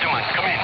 gentlemen, come in.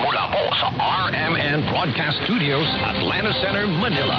Mula Bolsa, RMN Broadcast Studios, Atlanta Center, Manila.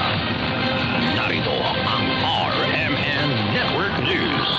Narito ang RMN Network News.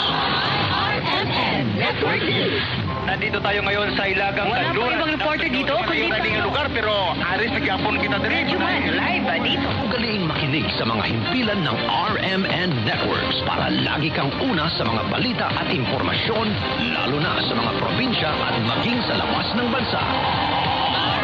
RMN Network News. Nandito tayo ngayon sa Ilagang Wala pa ibang reporter dito, kundi Yung tayo. lugar pero aris nagyapon kita diri. Medyo man, live ba dito? Ugaling makinig sa mga himpilan ng RMN Networks para lagi kang una sa mga balita at impormasyon, lalo na sa mga probinsya at maging sa labas ng bansa.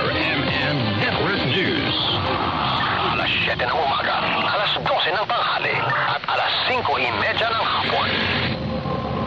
RMN Network News. Alas 7 ng umaga, alas 12 ng tanghali, at alas 5.30 ng hapon.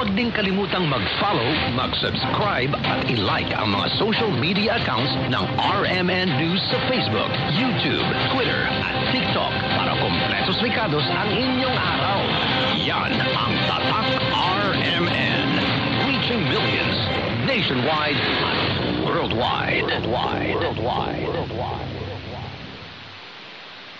Huwag din kalimutang mag-follow, mag-subscribe at i-like ang mga social media accounts ng RMN News sa Facebook, YouTube, Twitter at TikTok para kompletos rikados ang inyong araw. Yan ang Tatak RMN. Reaching millions nationwide at worldwide. Worldwide. Worldwide. Worldwide.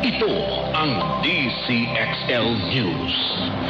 Ito ang DCXL News.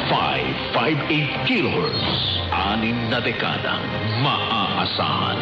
558 kilohertz. Anim na dekadang maaasahan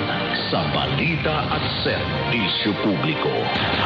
sa balita at serbisyo publiko.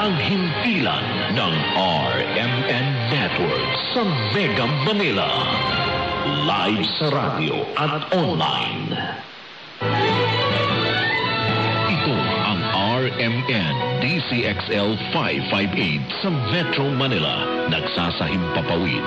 Ang himpilan ng RMN Network sa Mega Manila. Live sa radio at online. RMN DCXL 558 sa Metro Manila. Nagsasahimpapawid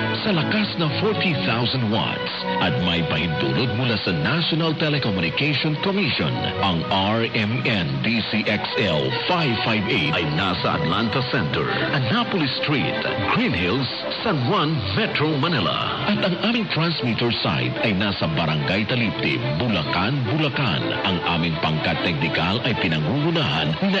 sa lakas na 40,000 watts at may pahintulot mula sa National Telecommunication Commission. Ang RMN DCXL 558 ay nasa Atlanta Center, Annapolis Street, Green Hills, San Juan, Metro Manila. At ang aming transmitter site ay nasa Barangay Taliptib, Bulacan, Bulacan. Ang aming pangkat teknikal ay pinangungunahan na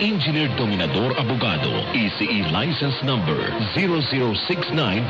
Engineer Dominador Abogado, ECE License Number 006941,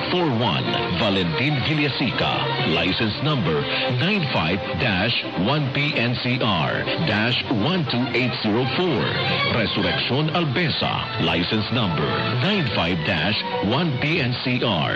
Valentin Villasica, License Number 95-1PNCR-12804, Resurrection Albesa, License Number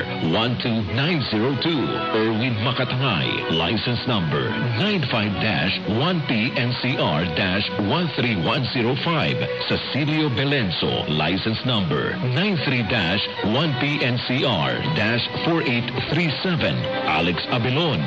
95-1PNCR-12902, Erwin Makatangay, License Number 95-1PNCR-13105, Cecilio Belenso, License Number 93-1PNCR-4837, Alex Abilon.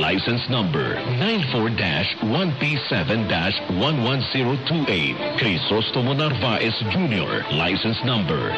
License Number 94-1P7-11028, Crisostomo Narvaez Jr., License Number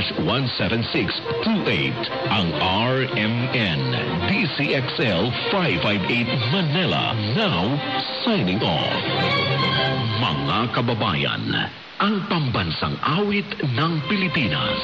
96-1PII-17628, ang RMN DCXL 558 Manila, now signing off. Mga kababayan, ang pambansang awit ng Pilipinas.